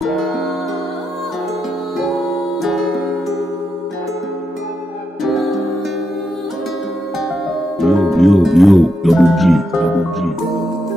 Yo, yo, yo, double G, double G.